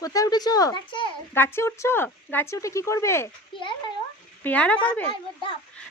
কোথায় উঠেছো? গাছে। উঠছো? গাছে উঠে কি করবে? পেয়ারা পারবে?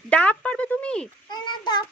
ডাব। পারবে তুমি? না, না ডাব।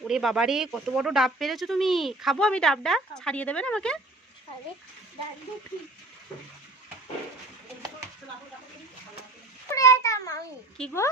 ওরে বাবারে কত বড় ডাব পেরেছ তুমি। খাব আমি ডাবটা? ছাড়িয়ে দেবেন আমাকে? ডাব দেখি। উড়ে যেতাম আমি। কি গো?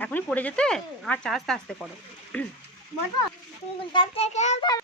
এখনই পড়ে যেতে? আচ্ছা আস্তে আস্তে করো বলো তুমি ডাব থেকে আনতাম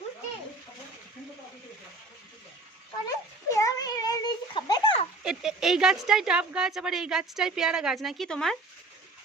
উঠছি অনেক পেয়ারা এনে দিয়েছি, খাবে না এ- এ- এই গাছটাই ডাব গাছ আবার এই গাছটাই পেয়ারা গাছ নাকি তোমার?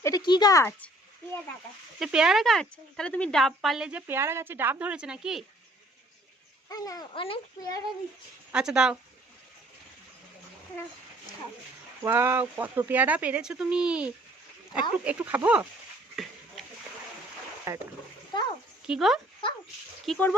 এটা কি গাছ? পেয়ারা গাছ। পেয়ারা গাছ? তাহলে তুমি ডাব পারলে যে পেয়ারা গাছে ডাব ধরেছে নাকি? না, না অনেক পেয়ারা আচ্ছা দাও। ওয়াও কত পেয়ারা পেরেছ তুমি। একটু একটু খাব? কি গো? কি করব?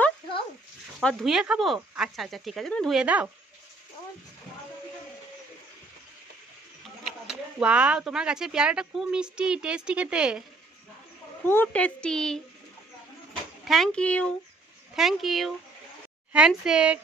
ও ধুয়ে খাব? আচ্ছা আচ্ছা ঠিক আছে তুমি ধুয়ে দাও। ওয়াও তোমার কাছে পেয়ারাটা খুব মিষ্টি টেস্টি খেতে। খুব tasty thank you thank you handshake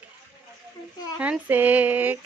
handshake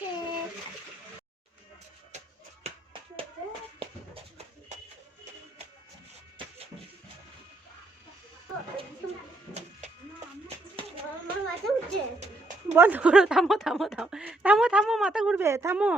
বন্ধ করো থামো থামো থামো। থামো থামো মাথা ঘুরবে থামো।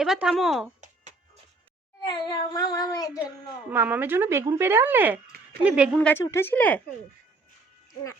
এবার থামো। মামামের জন্য জন্য বেগুন পেরে আনলে? তুমি বেগুন গাছে উঠেছিলে? না।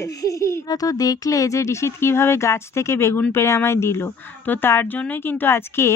তোমরা তো দেখলে যে ঋষিত কীভাবে গাছ থেকে বেগুন পেড়ে আমায় দিল। তো তার জন্যই কিন্তু আজকে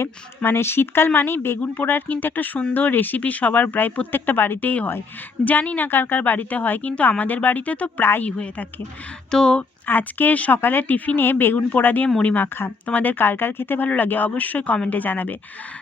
মানে শীতকাল মানেই বেগুন পোড়ার কিন্তু একটা সুন্দর রেসিপি সবার প্রায় প্রত্যেকটা বাড়িতেই হয়। জানি না কার কার বাড়িতে হয়, কিন্তু আমাদের বাড়িতে তো প্রায়ই হয়ে থাকে। তো আজকে সকালে টিফিনে বেগুন পোড়া দিয়ে মুড়ি মাখা। তোমাদের কার কার খেতে ভালো লাগে অবশ্যই কমেন্টে জানাবে।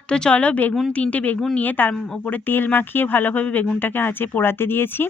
তো চলো বেগুন, তিনটে বেগুন নিয়ে তার উপরে তেল মাখিয়ে ভালোভাবে বেগুনটাকে আঁচে পোড়াতে দিয়েছি।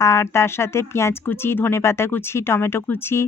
আর তার সাথে পেঁয়াজ কুচি ধনেপাতা কুচি টমেটো কুচি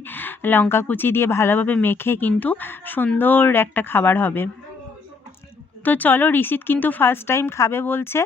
লঙ্কা কুচি দিয়ে ভালোভাবে মেখে কিন্তু সুন্দর একটা খাবার হবে। তো চলো ঋষিত কিন্তু ফার্স্ট টাইম খাবে বলছে।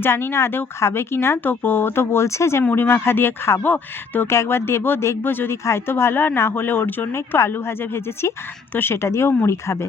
জানি না আদেও খাবে কি না। তো ও তো বলছে যে মুড়ি মাখা দিয়ে খাব। তো ওকে একবার দেবো দেখব যদি খায় তো ভালো। আর না হলে ওর জন্য একটু আলু ভাজা ভেজেছি। তো সেটা দিয়েও মুড়ি খাবে।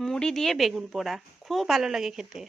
মুড়ি দিয়ে বেগুন পোড়া। খুব ভালো লাগে খেতে।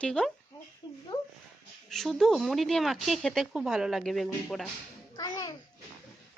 ঠিক গো? শুধু মুড়ি দিয়ে মাখিয়ে খেতে খুব ভালো লাগে বেগুন পোড়া।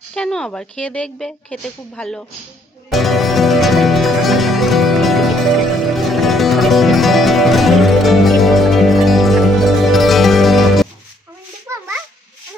কেন। আবার? খেয়ে দেখবে খেতে খুব ভালো।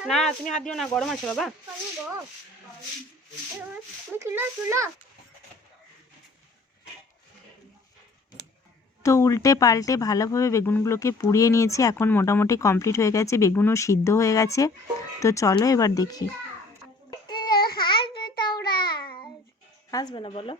না তুমি হাত দিও না গরম আছে বাবা আমি গো আমি কিলো কিলো তো উল্টে পাল্টে ভালোভাবে বেগুনগুলোকে পুড়িয়ে নিয়েছি। এখন মোটামুটি কমপ্লিট হয়ে গেছে, বেগুনও সিদ্ধ হয়ে গেছে। তো চলো এবার দেখি। আসবে না বলো?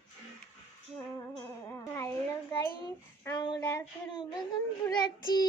হ্যালো আমরা বেগুন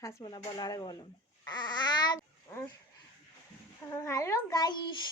হাসবো না বলো আরে বলো। হ্যালো গাইস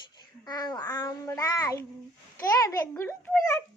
আমরা কে বেগুন পোড়াচ্ছি।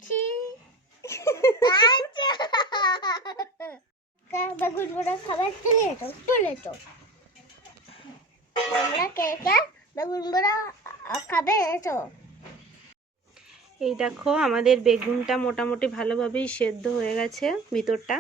এই দেখো, আমাদের বেগুনটা মোটামুটি ভালোভাবেই সেদ্ধ হয়ে গেছে ভিতরটা,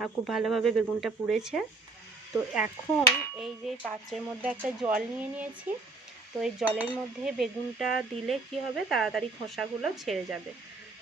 আর খুব ভালোভাবে বেগুনটা পুড়েছে। তো এখন এই যে পাত্রের মধ্যে একটা জল নিয়ে নিয়েছি। তো এই জলের মধ্যে বেগুনটা দিলে কি হবে? তাড়াতাড়ি খোসাগুলো ছেড়ে যাবে।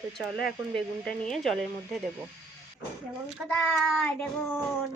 তো চলো এখন বেগুনটা নিয়ে জলের মধ্যে দেব। বেগুন কোথায়? বেগুন।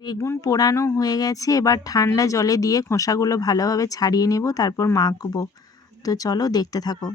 বেগুন পোড়ানো হয়ে গেছে এবার ঠান্ডা জলে দিয়ে খোসাগুলো ভালোভাবে ছাড়িয়ে নেব তারপর মাখবো। তো চলো দেখতে থাকো।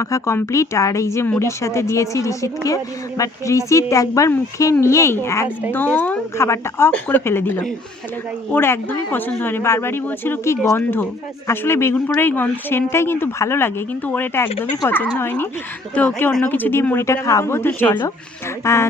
মাখা কমপ্লিট আর এই যে মুড়ির সাথে দিয়েছি ঋষিতকে বাট ঋষিত একবার মুখে নিয়েই একদম খাবারটা অফ করে ফেলে দিল। ওর একদমই পছন্দ হয়নি। বারবারই বলছিল কি গন্ধ। আসলে বেগুন পোড়ার এই গন্ধ সেন্টটাই কিন্তু ভালো লাগে কিন্তু ওর এটা একদমই পছন্দ হয়নি। তো ওকে অন্য কিছু দিয়ে মুড়িটা খাওয়াবো তো চলো।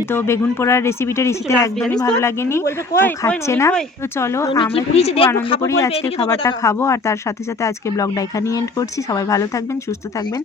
তো বেগুন পোড়ার রেসিপিটা ঋষিতের একদমই ভালো লাগেনি। ও খাচ্ছে না। তো চলো আমরা খুব আনন্দ করি আজকে খাবারটা খাব আর তার সাথে সাথে আজকে ব্লগটা এখানেই এন্ড করছি। সবাই ভালো থাকবেন সুস্থ থাকবেন।